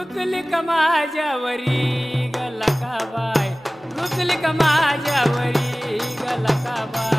रुचली का माझ्यावरी गला का बाय? रुचली का माझ्यावरी गला का बाय?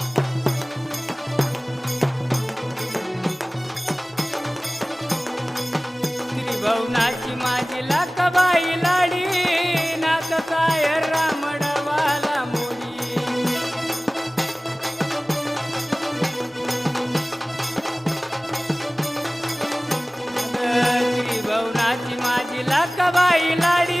लाकबाई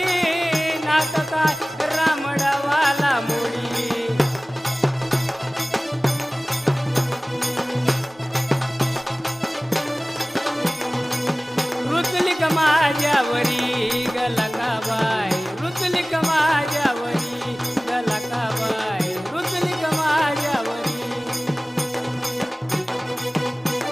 लाडी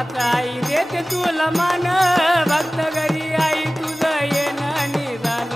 कुंक आई देते तुला मान भक्त घरी आई तुझं येणं निदान.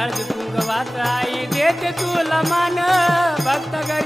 अर्ज तुंग कुंक आई देते तुला मान भक्त घरी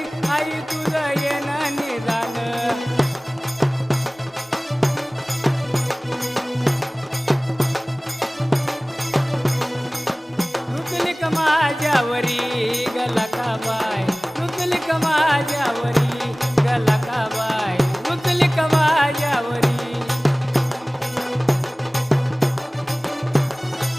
माझ्यावरी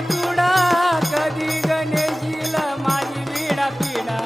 भरते कधी गणेशील माझी विडा पिडा.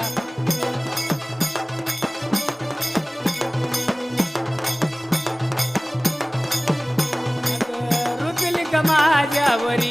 अगं, का माझ्यावरी?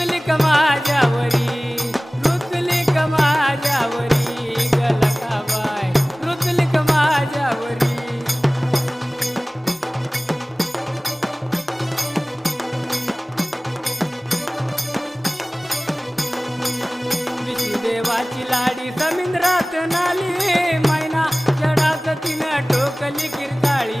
नाली मैना जडात तिनं टोकली किरकाळी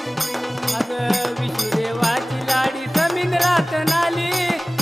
अगं, विष्णुदेवाची लाडी समिंद्रात नाली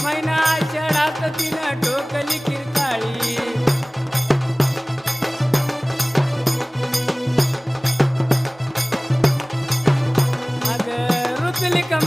मैना जडात तिनं टोकली किरकाळी अगं, रुचली का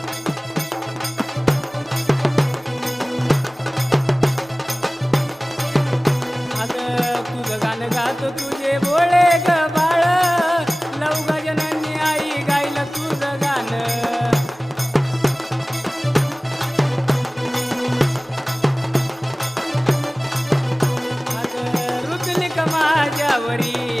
ಗೌರಿ